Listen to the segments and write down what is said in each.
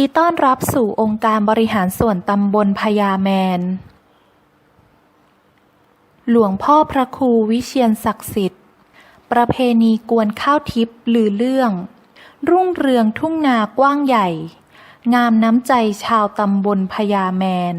ดีต้อนรับสู่องค์การบริหารส่วนตำบลพญาแมน หลวงพ่อพระครูวิเชียนศักดิ์สิทธิ์ ประเพณีกวนข้าวทิพย์ลือเรื่อง รุ่งเรืองทุ่งนากว้างใหญ่ งามน้ำใจชาวตำบลพญาแมน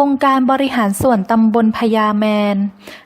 องค์การบริหารส่วนตำบลพญาแมน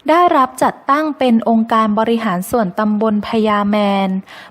ได้รับจัดตั้งเป็นองค์การบริหารส่วนตำบลพญาแมน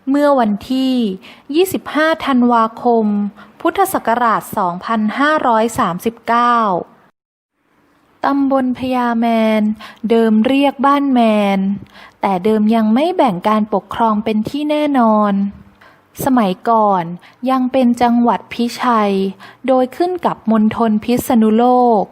เมื่อวันที่ 25 ธันวาคม พุทธศักราช 2539 ตำบลพญาแมน เดิมเรียกบ้านแมน แต่เดิมยังไม่แบ่งการปกครองเป็นที่แน่นอนสมัยก่อนยังเป็นจังหวัดพิชัย โดยขึ้นกับมณฑลพิษณุโลก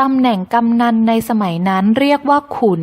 ตำแหน่งกำนันในสมัยนั้นเรียกว่าขุน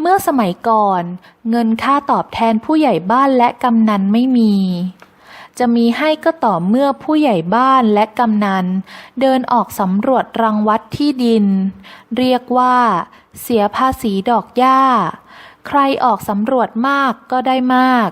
เมื่อสมัยก่อน เงินค่าตอบแทนผู้ใหญ่บ้านและกำนันไม่มี จะมีให้ก็ต่อเมื่อผู้ใหญ่บ้านและกำนัน เดินออกสำรวจรังวัดที่ดิน เรียกว่า เสียภาษีดอกหญ้า ใครออกสำรวจมากก็ได้มาก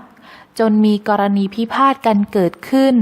จนมีกรณีพิพาทกันเกิดขึ้น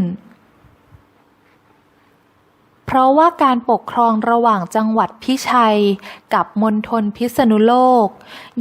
ราะว่าการปกครองระหว่างจังหวัดพิชัย กับมณฑลพิษณุโลก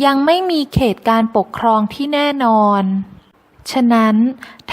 ยังไม่มีเขตการปกครองที่แน่นอน ฉะนั้น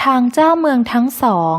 ทางเจ้าเมืองทั้งสอง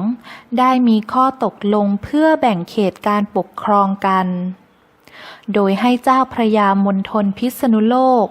ได้มีข้อตกลงเพื่อแบ่งเขตการปกครองกัน โดยให้เจ้าพระยามณฑลพิษณุโลก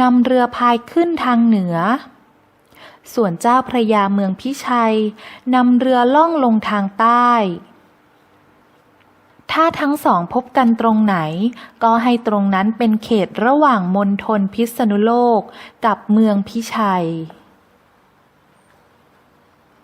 นำเรือพายขึ้นทางเหนือส่วนเจ้าพระยาเมืองพิชัยนำเรือล่องลงทางใต้ ถ้าทั้งสองพบกันตรงไหน ก็ให้ตรงนั้นเป็นเขตระหว่างมณฑลพิษณุโลกกับเมืองพิชัย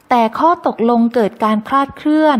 แต่ข้อตกลงเกิดการคลาดเคลื่อน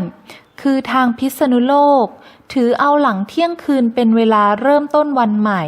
คือทางพิษณุโลก ถือเอาหลังเที่ยงคืนเป็นเวลาเริ่มต้นวันใหม่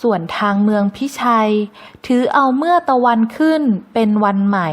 ส่วนทางเมืองพิชัย ถือเอาเมื่อตะวันขึ้นเป็นวันใหม่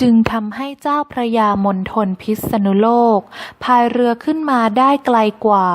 จึงทำให้เจ้าพระยามณฑลพิษณุโลก พายเรือขึ้นมาได้ไกลกว่า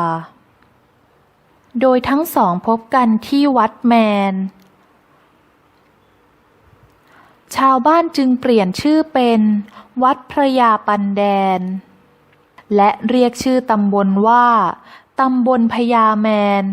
โดยทั้งสองพบกันที่วัดแมน ชาวบ้านจึงเปลี่ยนชื่อเป็น วัดพระยาปันแดน และเรียกชื่อตำบลว่าตำบลพญาแมน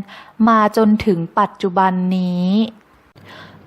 มาจนถึงปัจจุบันนี้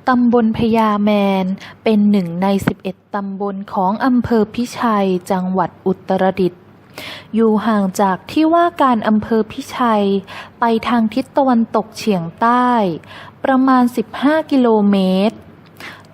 ตำบลพญาแมน เป็นหนึ่งใน 11 ตำบลของอำเภอพิชัย จังหวัดอุตรดิตถ์ อยู่ห่างจากที่ว่าการอำเภอพิชัย ไปทางทิศตะวันตกเฉียงใต้ ประมาณ 15 กิโลเมตร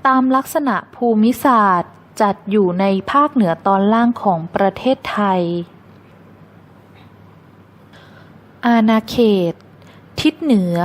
ตามลักษณะภูมิศาสตร์จัดอยู่ในภาคเหนือตอนล่างของประเทศไทย อาณาเขต ทิศเหนือ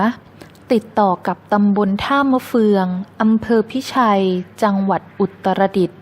ติดต่อกับตำบลท่ามะเฟืองอำเภอพิชัย จังหวัดอุตรดิตถ์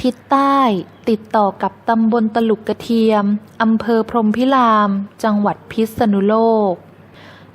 ทิศใต้ติดต่อกับตำบลตลุกกระเทียมอำเภอพรมพิราม จังหวัดพิษณุโลก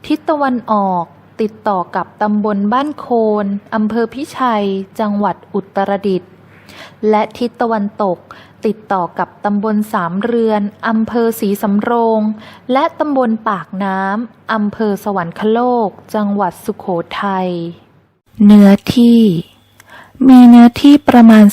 ทิศตะวันออกติดต่อกับตำบลบ้านโคนอำเภอพิชัย จังหวัดอุตรดิตถ์ และทิศตะวันตกติดต่อกับตำบลสามเรือน อำเภอศรีสำโรง และตำบลปากน้ำ อำเภอสวรรคโลก จังหวัดสุโขทัย เนื้อที่ มีเนื้อที่ประมาณ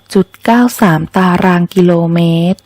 46.93 ตารางกิโลเมตร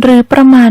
หรือประมาณ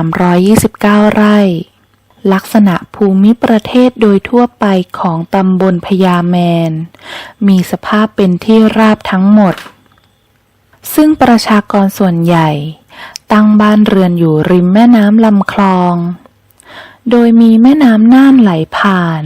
29,329 ไร่ ลักษณะภูมิประเทศโดยทั่วไปของตำบลพญาแมน มีสภาพเป็นที่ราบทั้งหมด ซึ่งประชากรส่วนใหญ่ ตั้งบ้านเรือนอยู่ริมแม่น้ำลำคลอง โดยมีแม่น้ำน่านไหลผ่าน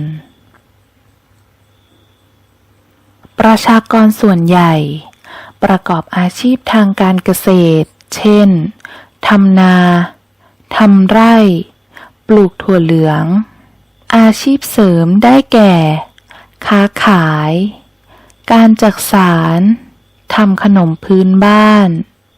ประชากรส่วนใหญ่ ประกอบอาชีพทางการเกษตร เช่น ทำนา ทำไร่ ปลูกถั่วเหลือง อาชีพเสริมได้แก่ ค้าขาย การจักสารทำขนมพื้นบ้าน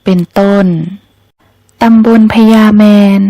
เป็นต้น ตำบลพญาแมน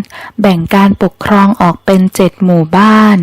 แบ่งการปกครองออกเป็นเจ็ดหมู่บ้าน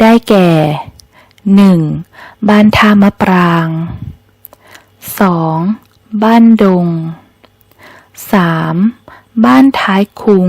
ได้แก่ 1. บ้านท่ามะปราง 2. บ้านดง 3. บ้านท้ายคุ้ง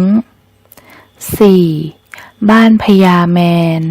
4. บ้านพญาแมน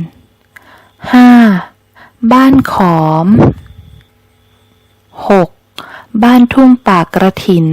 5. บ้านขอม 6. บ้านทุ่งป่ากระถิน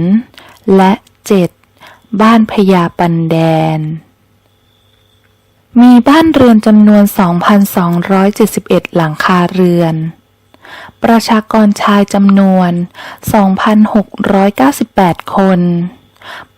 และ 7. บ้านพญาปันแดน มีบ้านเรือนจำนวน 2,271 หลังคาเรือน ประชากรชายจำนวน 2,698 คน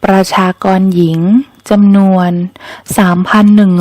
ประชากรหญิง จำนวน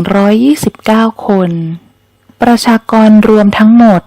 3,129 คน ประชากรรวมทั้งหมด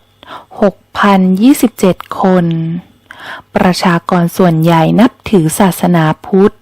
6,027 คน ประชากรส่วนใหญ่นับถือศาสนาพุทธ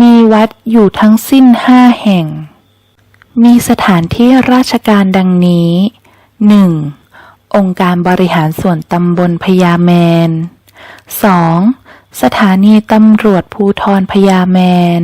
มีวัดอยู่ทั้งสิ้นห้าแห่ง มีสถานที่ราชการดังนี้ 1. องค์การบริหารส่วนตำบลพญาแมน 2. สถานีตำรวจภูทรพญาแมน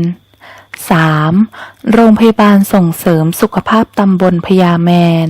3. โรงพยาบาลส่งเสริมสุขภาพตำบลพญาแมน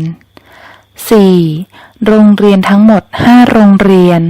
4. โรงเรียนทั้งหมด 5 โรงเรียน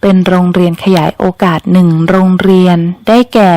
เป็นโรงเรียนขยายโอกาส 1 โรงเรียนได้แก่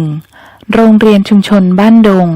1. โรงเรียนชุมชนบ้านดง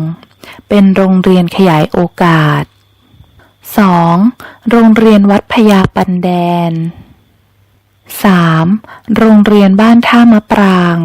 เป็นโรงเรียนขยายโอกาส 2. โรงเรียนวัดพญาปันแดน 3. โรงเรียนบ้านท่ามะปราง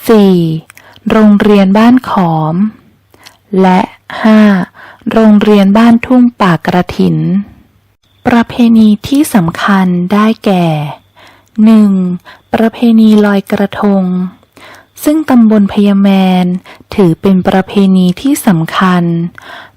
4. โรงเรียนบ้านขอม และ 5. โรงเรียนบ้านทุ่งป่ากระถิน ประเพณีที่สำคัญได้แก่ 1. ประเพณีลอยกระทง ซึ่งตำบลพญาแมนถือเป็นประเพณีที่สำคัญ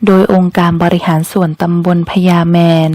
โดยองค์การบริหารส่วนตำบลพญาแมน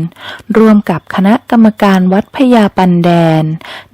ร่วมกับคณะกรรมการวัดพญาปันแดน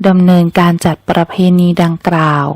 ดำเนินการจัดประเพณีดังกล่าว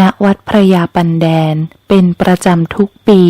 ณวัดพระยาปันแดนเป็นประจำทุกปี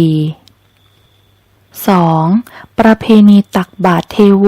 2. ประเพณีตักบาตรเทโว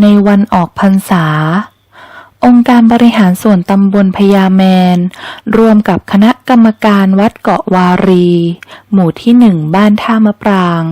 ในวันออกพรรษา องค์การบริหารส่วนตำบลพญาแมน ร่วมกับคณะกรรมการวัดเกาะวารี หมู่ที่หนึ่งบ้านท่ามะปราง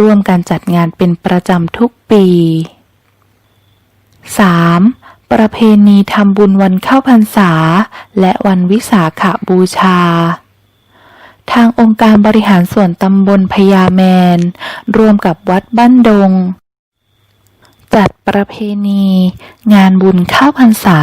ร่วมการจัดงานเป็นประจำทุกปี 3. ประเพณีทำบุญวันเข้าพรรษา และวันวิสาขบูชาทางองค์การบริหารส่วนตำบลพญาแมน ร่วมกับวัดบ้านดง จัดประเพณี งานบุญข้าวพรรษา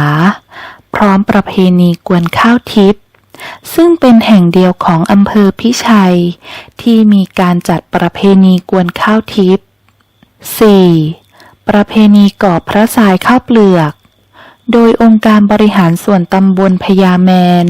พร้อมประเพณีกวนข้าวทิพย์ซึ่งเป็นแห่งเดียวของอำเภอพิชัย ที่มีการจัดประเพณีกวนข้าวทิพย์ 4. ประเพณีก่อพระทรายข้าวเปลือก โดยองค์การบริหารส่วนตำบลพญาแมน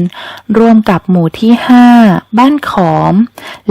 ร่วมกับหมู่ที่ 5 บ้านขอม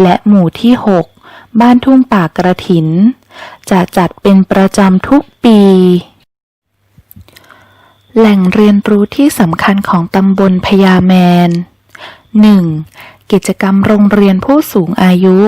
และหมู่ที่ 6 บ้านทุ่งป่ากระถิน จะจัดเป็นประจำทุกปี แหล่งเรียนรู้ที่สำคัญของตำบลพญาแมน 1. กิจกรรมโรงเรียนผู้สูงอายุ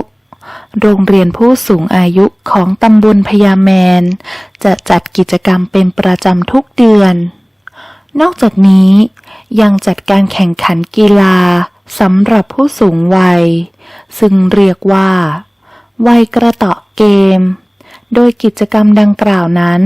โรงเรียนผู้สูงอายุของตำบลพญาแมน จะจัดกิจกรรมเป็นประจำทุกเดือน นอกจากนี้ยังจัดการแข่งขันกีฬาสำหรับผู้สูงวัย ซึ่งเรียกว่า วัยกระเตาะเกม โดยกิจกรรมดังกล่าวนั้น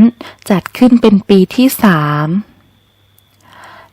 จัดขึ้นเป็นปีที่สาม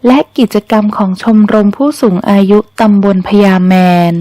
และกิจกรรมของชมรมผู้สูงอายุตำบลพญาแมน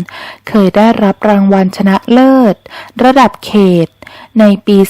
เคยได้รับรางวัลชนะเลิศ ระดับเขต ในปี 2557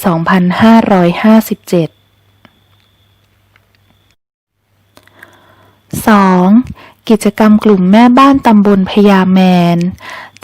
2. กิจกรรมกลุ่มแม่บ้านตำบลพญาแมน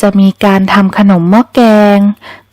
จะมีการทำขนมหม้อแกง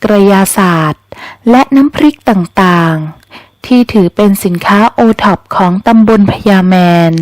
กระยาศาสตร์ และน้ำพริกต่างๆ ที่ถือเป็นสินค้าโอท็อปของตำบลพญาแมน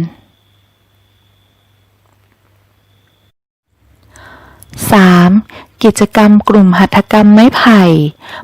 3. กิจกรรมกลุ่มหัตถกรรมไม้ไผ่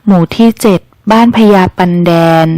หมู่ที่ 7 บ้านพญาปันแดน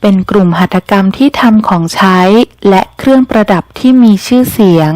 เป็นกลุ่มหัตถกรรมที่ทำของใช้และเครื่องประดับที่มีชื่อเสียง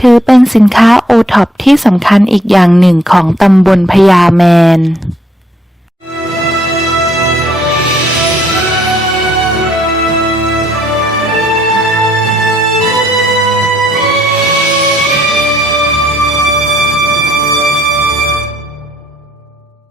ถือเป็นสินค้าโอท็อปที่สำคัญอีกอย่างหนึ่งของตำบลพญาแมน